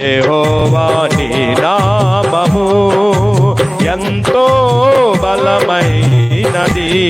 యహోవాని నామము ఎంతో బలమైనది.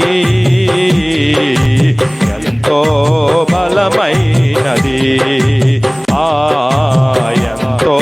ఎంతో బలమైనది. ఆ ఎంతో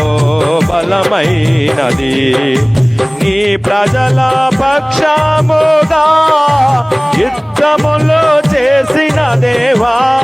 బలమైనది. నీ ప్రజల పక్షముగా యుద్ధములు చేసిన దేవా.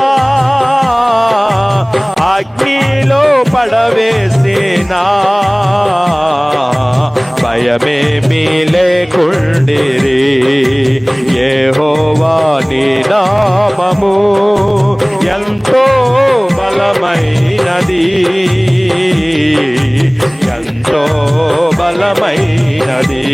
అగ్నిలో పడవేసినా భయమేమీ లేకుండిరి. ఏ హోవాని నామము ఎంతో బలమైనది. ఎంతో బలమైనది.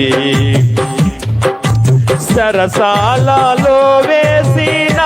సరసాలలో వేసిన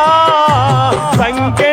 సంకెళ్ళు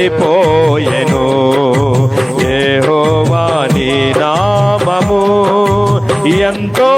విడిపోయెను ఏహోవాని నామము ఎంతో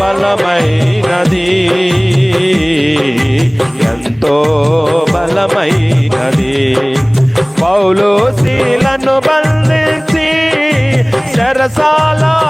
బలమైనది. ఎంతో బలమైనది. పౌలు శీలను బంధించి చెరసాలలో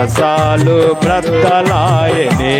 రసాలు బ్రతలాయనే.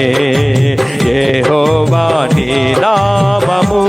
ఏహోవాని నామము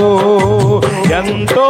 ఎంతో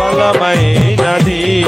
బలమైనది.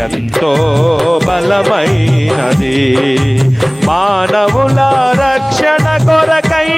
ఎంతో బలమైనది. మానవుల రక్షణ కొరకై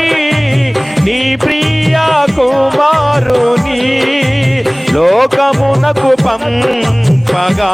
నీ ప్రియ కుమారుని లోకమునకు పంపగా.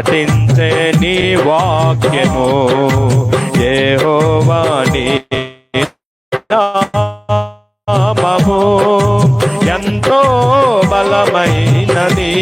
ప్రకటించే నీ వాక్యము. ఏ హోవాణి నామము. ఎంతో బలమైనది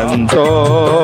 ఎంతో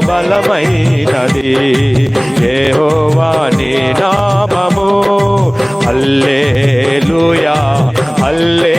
బలమైనది ఏ హోవాణి నామము. అల్లే లూయా అల్లే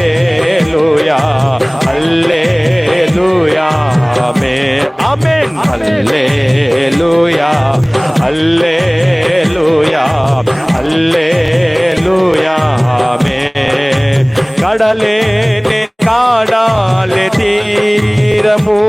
హల్లేలుయా హల్లేలుయా హల్లేలుయా మే కడలేని కాడాలి తీరము.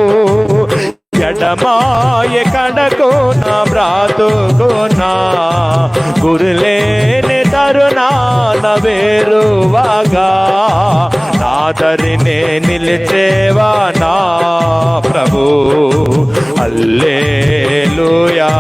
ఎడమాయ కడకు నా బ్రాతుకునా గురులేని తరుణాన వేరువగా. నాదరినే నిలిచేవా నా ప్రభు. అల్లేలుయా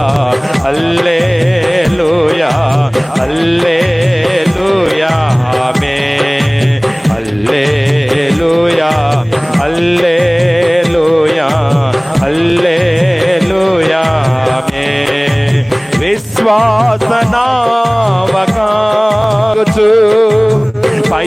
అల్లేలుయా అల్లేలుయా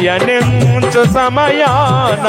పయనించు సమయాన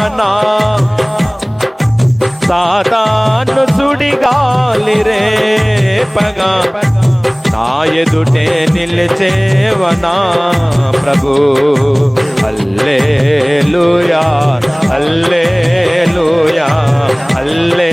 సాతాను సుడిగాలి రేపగా. నా ఎదుటే నిలిచేవనా ప్రభు? అల్లే లూయా అల్లే లూయా అల్లే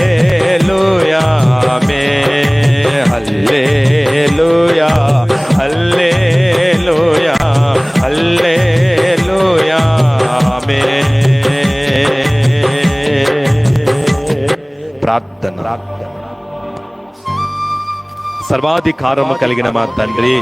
సర్వాధికారము కలిగిన మా తండ్రి.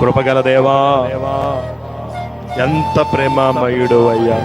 కృపగల దేవా ఎంత ప్రేమామయుడు అయ్యా.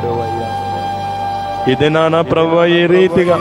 ఇది నానా ప్రభు ఈ రీతిగా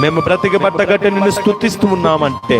మేము బ్రతికి బట్టగట్టి నిన్ను స్తుతిస్తూ ఉన్నామంటే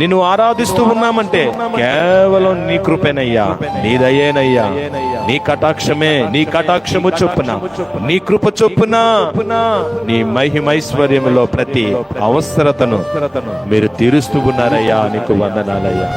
నిన్ను ఆరాధిస్తూ ఉన్నామంటే కేవలం నీ కృపేనయ్యా నీ దయేనయ్యా నీ కటాక్షమే నీ కటాక్షము చొప్పున నీ కృప చొప్పున నీ మహిమైశ్వర్యములో ప్రతి అవసరతను మీరు తీరుస్తూ ఉన్నారయ్యా నీకు వందనాలయ్యా.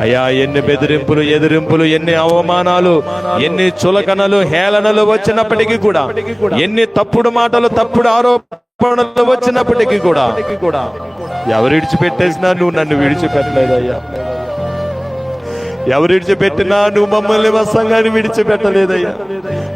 అయ్యా ఎన్ని బెదిరింపులు ఎదిరింపులు ఎన్ని అవమానాలు ఎన్ని చులకనలు హేళనలు వచ్చినప్పటికీ కూడా ఎన్ని తప్పుడు మాటలు తప్పుడు ఆరోపణలు వచ్చినప్పటికీ కూడా ఎవరు విడిచిపెట్టేసినా నువ్వు నన్ను విడిచిపెట్టలేదయ్యా. ఎవరు విడిచిపెట్టినా నువ్వు మమ్మల్ని మా విడిచిపెట్టలేదయ్యా.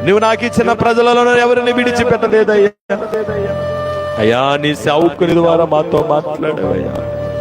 నువ్వు నాకు ఇచ్చిన ప్రజలలో ఎవరిని విడిచిపెట్టలేదయ్యా. అయ్యా నీ సావుకుని ద్వారా మాతో మాట్లాడవయ్యా.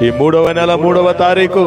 ఈ మూడవ నెల మూడవ తారీఖు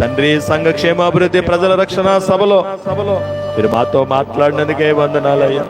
తండ్రి సంఘ క్షేమాభివృద్ధి ప్రజల రక్షణ సభలో సభలో మీరు మాతో మాట్లాడినందుకే వందనాలయ్యా.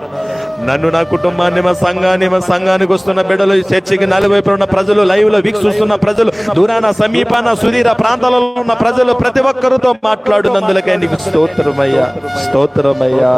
నన్ను నా కుటుంబాన్ని మా సంఘాన్ని మా సంఘానికి వస్తున్న బిడ్డలు చర్చికి నలువైపు ఉన్న ప్రజలు లైవ్లో వీక్షిస్తున్న ప్రజలు దూరాన సమీపాన సుదీర ప్రాంతాలలో ఉన్న ప్రజలు ప్రతి ఒక్కరితో మాట్లాడినందులకే నీకు స్తోత్రమయ్యా. స్తోత్రమయ్యా.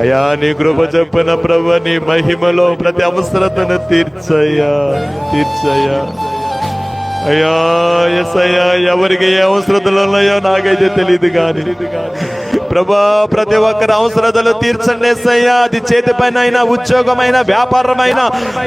అయ్యా నీ కృప చెప్పిన ప్రభు నీ మహిమలో ప్రతి అవసరతను తీర్చయ్యా. తీర్చయ్యా. అయ్యా ఎస్ అయ్యా ఎవరికి ఏ అవసరతలు ఉన్నాయో నాకైతే తెలియదు కానీ ప్రభా ప్రతి ఒక్కరి అవసరతలు తీర్చండి ఎస్ అయ్యా అది చేతి పైన అయినా ఉద్యోగమైన వ్యాపారమైన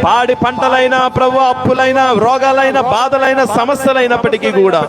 పాడి పంటలైనా ప్రభు అప్పులైన రోగాలైన బాధలైన సమస్యలైనప్పటికీ కూడా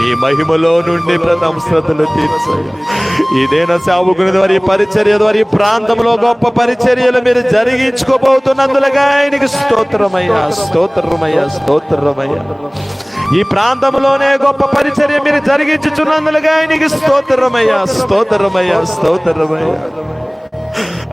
నీ మహిమలో నుండి ప్రతి అవసరతలు తీర్చయ్యా. ఇదేనా సేవకుని ద్వారా ఈ పరిచర్య ద్వారా ఈ ప్రాంతంలో గొప్ప పరిచర్యలు మీరు జరిగించుకోబోతున్నందులుగా ఆయనకి స్తోత్రమయ్యా స్తోత్రమయ్యా స్తోత్రమయ్యా. ఈ ప్రాంతంలోనే గొప్ప పరిచర్య మీరు జరిగించుచున్నందులుగా ఆయనకి స్తోత్రమయ్యా స్తోత్రమయ్యా స్తోత్రమయ్యా.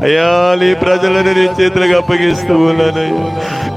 అయ్యా నీ ప్రజలను నీ చేతులకు అప్పగిస్తూ ఉన్నాను.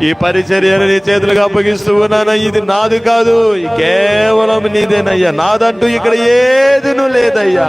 ఈ పరిచర్యను నీ చేతులకు అప్పగిస్తూ ఉన్నాను. ఇది నాది కాదు కేవలం నీదేనయ్యా. నాదంటూ ఇక్కడ ఏదిను లేదయ్యా.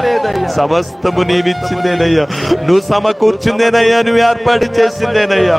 సమస్తము నీవిచ్చిందేనయ్యా. నువ్వు సమకూర్చిందేనయ్యా. నువ్వు ఏర్పాటు చేసిందేనయ్యా.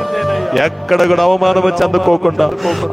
ఎక్కడ కూడా అవమానము చెందుకోకుండా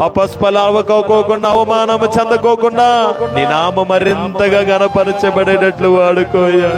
అపస్పల అవ్వకోకుండా అవమానము చెందుకోకుండా నీ నామ మరింతగా గనపరచబడేటట్లు వాడుకోయా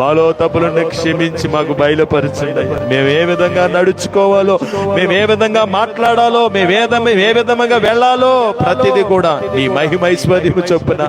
మాలో తప్పులను క్షమించి మాకు బయలుపరచండి మేము ఏ విధంగా నడుచుకోవాలో మేము ఏ విధంగా మాట్లాడాలో మేము ఏ విధంగా ఏ విధంగా వెళ్ళాలో ప్రతిదీ కూడా నీ మహిమైశ్వర్యము చొప్పున.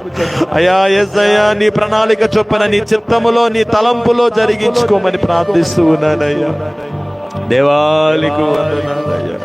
అయా ఎస్ అయ్యా నీ ప్రణాళిక చొప్పున నీ చిత్తములో నీ తలంపులో జరిగించుకోమని ప్రార్థిస్తూ ఉన్నానయ్యా. దేవాలికు వందనాలయ్యా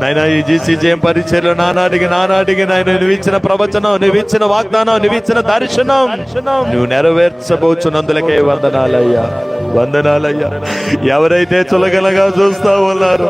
నాయన ఈ జీసీజేఎం పరిచయలో నానాటికి నానాటికి నాయన నువ్వు ఇచ్చిన ప్రవచనం నువ్వు ఇచ్చిన వాగ్దానం నువ్వు ఇచ్చిన దర్శనం నువ్వు నెరవేర్చబోచున్నందులకే వందనాలయ్యా వందనాలయ్యా. ఎవరైతే చులకనగా చూస్తా ఉన్నారు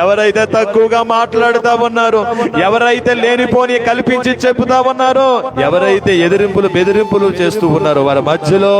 ఎవరైతే తక్కువగా మాట్లాడుతా ఉన్నారు ఎవరైతే లేనిపోని కల్పించి చెబుతా ఉన్నారో ఎవరైతే ఎదిరింపులు బెదిరింపులు చేస్తూ ఉన్నారో వారి మధ్యలో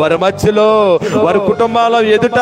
వారి మధ్యలో వారి కుటుంబాల ఎదుట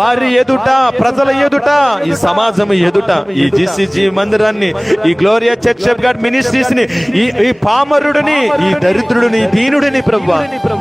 వారి ఎదుట ప్రజల ఎదుట ఈ సమాజం ఎదుట ఈ జిసిజి మందిరాన్ని ఈ గ్లోరియా చర్చ్ ఆఫ్ గాడ్ మినిస్ట్రీస్ని ఈ ఈ పామరుడిని ఈ దరిద్రుడిని దీనుడిని ప్రభు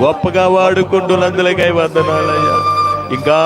గొప్పగా వాడుకుంటున్నందులకై వందనాలయ్యా. ఇంకా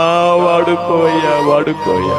వాడుకోయా వాడుకోయా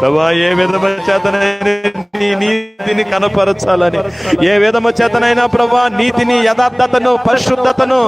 ప్రభా ఏ విధమ చేతనైనా నీ నీతిని కనపరచాలని. ఏ విధమ చేతనైనా ప్రభా నీతిని యథార్థతను పరిశుద్ధతను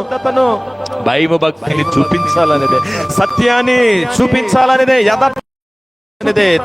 భయము భక్తిని చూపించాలనేదే. సత్యాన్ని చూపించాలనేదే యథార్థ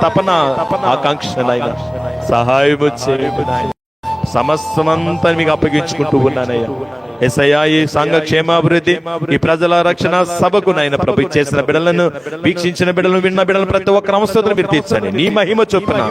తపన ఆకాంక్షనైనా సహాయము చేయము సమస్తమంతా మీకు అప్పగించుకుంటూ ఉన్నానయ్యా. ఎస్ఐయా ఈ సంఘ క్షేమాభివృద్ధి ఈ ప్రజల రక్షణ సభకు నాయన ప్రభు చేసిన బిడలను వీక్షించిన బిడలను విన్న బిడలను ప్రతి ఒక్క అవసరతను మీరు తీర్చండి. నీ మహిమ చొప్పున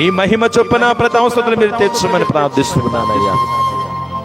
నీ మహిమ చొప్పున ప్రతి అవసరతను మీరు తీర్చమని ప్రార్థిస్తున్నానయ్యా.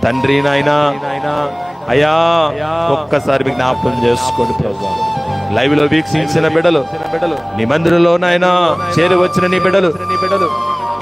తండ్రి నాయనా అయ్యా ఒక్కసారి మీకు జ్ఞాపకం చేసుకోండి ప్రభు. లైవ్లో వీక్షించిన బిడలు నీ మందిరంలో నాయన చేరి వచ్చిన నీ బిడలు.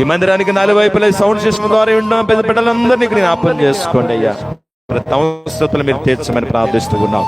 ఈ మందిరానికి నలువైపులే సౌండ్ సిస్టమ్ ద్వారా ఉన్న పెద్ద బిడ్డలందరినీ జ్ఞాపకం చేసుకోండి అయ్యా. ప్రతి అవసరతలు మీరు తీర్చమని ప్రార్థిస్తూ ఉన్నాం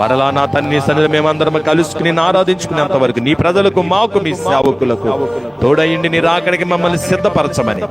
మరలా నా తన్ని సన్నిధి మేమందరం కలుసుకుని ఆరాధించుకునేంత వరకు నీ ప్రజలకు మాకు మీ సేవకులకు తోడయిండి నీ రాకడికి మమ్మల్ని సిద్ధపరచమని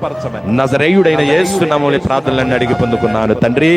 నజరేయుడైన యేసు ప్రార్థనలన్నీ అడిగి పొందుకున్నాను. తండ్రి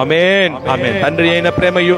ఆమెన్ ఆమెన్. తండ్రి అయిన ప్రేమయు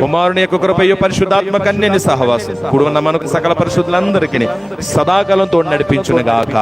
కుమారుని యొక్క కృపయు పరిశుద్ధాత్మ కన్యని సహవాసం. ఇప్పుడు ఉన్న మనకు సకల పరిశుద్ధులందరికీ సదాకాలంతో నడిపించును గాక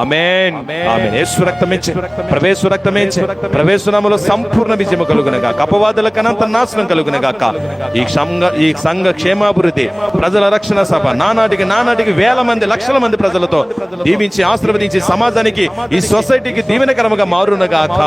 ఆమెన్ ఆమేన్. యేసు రక్తమించి ప్రవేశ రక్తమించి ప్రవేశనములో సంపూర్ణ విజయము కలుగునగా అపవాదుల కనంత నాశనం కలుగు కలుగునగాక ఈ సంఘ ఈ సంఘ క్షేమాభివృద్ధి ప్రజల రక్షణ సభ నానాటికి నానాటికి వేల మంది లక్షల మంది ప్రజలతో దీవించి ఆశీర్వదించి సమాజానికి ఈ సొసైటీకి దీవెనకరముగా మారునగాక.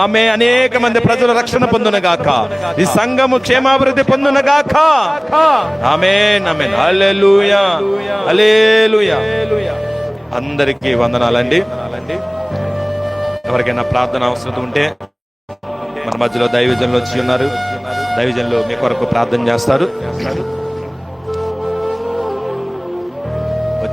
ఆమె అనేక మంది ప్రజల రక్షణ పొందునగాక. ఈ సంఘము క్షేమాభివృద్ధి పొందునగాక. ఆమేన్ ఆమేన్. హల్లెలూయా హల్లెలూయా. అందరికీ వందనాలండి. ఎవరికైనా ప్రార్థన అవసరం ఉంటే మన మధ్యలో దైవజనులు వచ్చి ఉన్నారు. దైవజనులు మీ కొరకు ప్రార్థన చేస్తారు.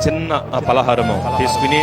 చిన్న పలహారము తీసుకుని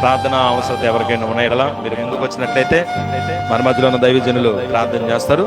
ప్రార్థన అవసరత ఎవరికైనా ఉన్నాయలా మీరు ముందుకు వచ్చినట్లయితే మన మధ్యలో ఉన్న దైవజనులు ప్రార్థన చేస్తారు.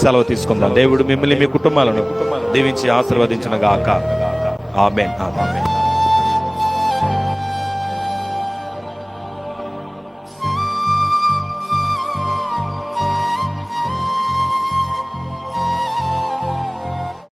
సెలవు తీసుకుందాం. దేవుడు మిమ్మల్ని మీ కుటుంబాలను దీవించి ఆశీర్వదించిన గాక ఆమెన్. ఆమెన్.